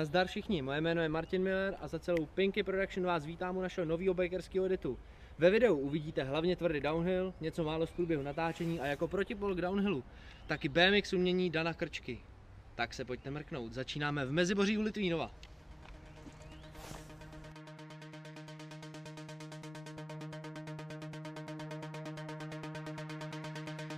Nazdar všichni, moje jméno je Martin Miller a za celou Pinky Production vás vítám u našeho nového bikerského editu. Ve videu uvidíte hlavně tvrdý downhill, něco málo z průběhu natáčení a jako protipol k downhillu taky BMX umění Dana Krčky. Tak se pojďte mrknout, začínáme v Meziboří u Litvínova.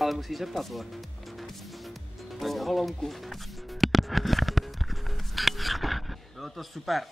Ale musíš se ptat, vole. O holomku. Bylo to super.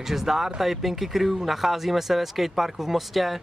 Takže zdár, tady Pinky Crew, nacházíme se ve skateparku v Mostě.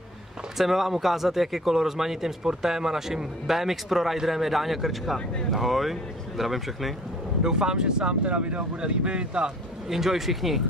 Chceme vám ukázat, jak je kolo rozmanitým sportem a naším BMX Pro Riderem je Dáňa Krčka. Ahoj, zdravím všechny. Doufám, že se vám teda video bude líbit a enjoy všichni.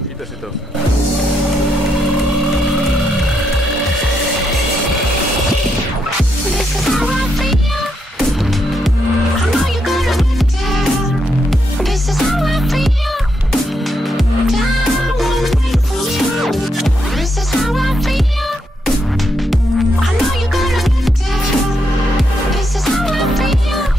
Užijte si to.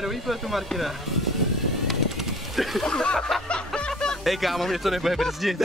Normálně do výpletu, Martina. Hej kámo, mě to nebude brzdit.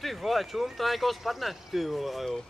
Ty vole, čum, to na někoho spadne. Ty vole, a jo.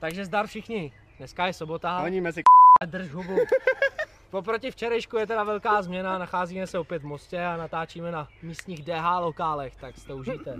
Takže zdar všichni. Dneska je sobota. Honíme si A drž hubu. Poproti včerejšku je teda velká změna, nacházíme se opět v Mostě a natáčíme na místních DH lokálech, tak si to užijte.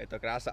Je to krása.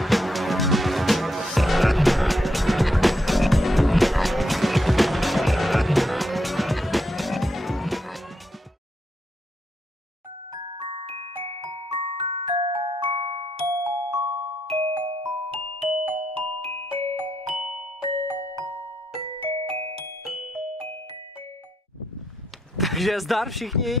Takže zdar všichni.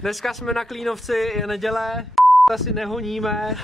Dneska jsme na Klínovci, je neděle, asi nehoníme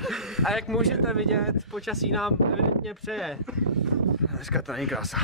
a jak můžete vidět, počasí nám evidentně přeje. Dneska to není krása.